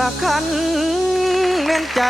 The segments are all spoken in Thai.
ละคันเม่นใจ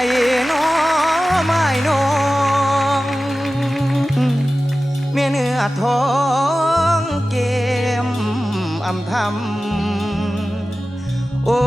น้อไม่น้องเมียเนื้อทองเกมอำทำโอ้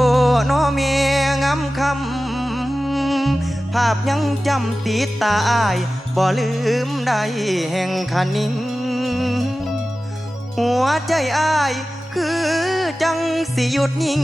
น้อเมียงำคำภาพยังจำติดตาอายบ่ลืมได้แห่งคันนิงหัวใจอายคือจังสิหยุดนิ่ง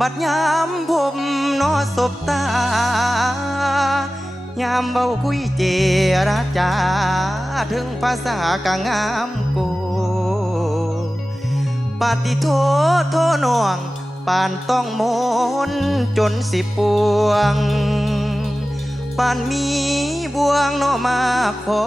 บัดยามผมนอสบตา ยามเบาคุยเจรจา ถึงภาษากะงามโกปาติโทโทหน่วงปานต้องมนจนสิปวง ปานมีบวงนอมาคอ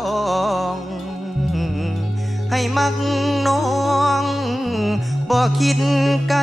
งให้มักน้องบ่คิดไกล